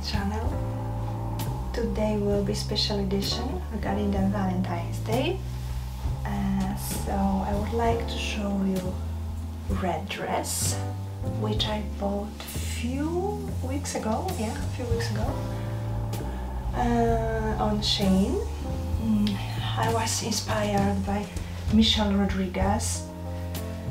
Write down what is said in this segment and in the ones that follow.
channel. Today will be special edition regarding the Valentine's Day. Uh, so I would like to show you red dress which I bought few weeks ago, yeah, a few weeks ago uh, on Shein. Mm, I was inspired by Michelle Rodriguez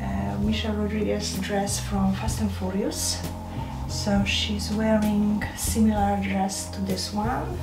uh, Michelle Rodriguez dress from Fast and Furious so she's wearing similar dress to this one.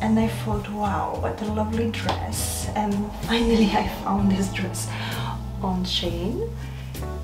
And I thought wow what a lovely dress. And finally I found this dress on Shein.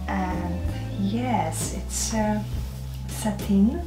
And yes it's a satin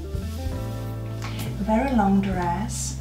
very long dress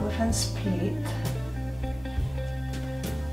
with a split.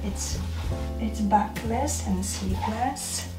It's it's backless and sleeveless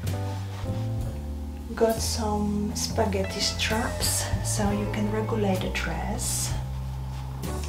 got some spaghetti straps so you can regulate the dress.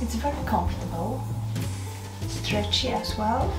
It's very comfortable stretchy as well.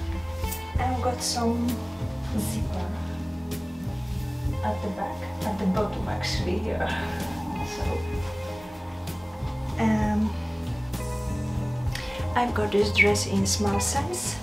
And I've got some zipper at the back at the bottom actually here so um, I've got this dress in small size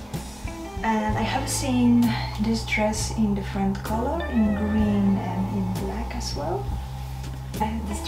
and I have seen this dress in different color in green and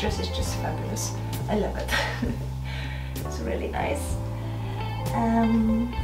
dress is just fabulous. I love it. It's really nice. Um,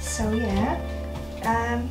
so yeah um,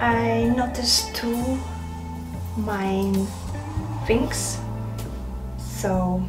I noticed two main things. So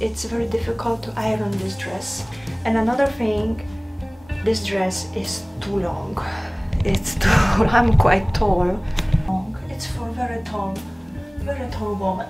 it's very difficult to iron this dress. And another thing this dress is too long. It's too, I'm quite tall. It's for very tall, 为了偷摸们。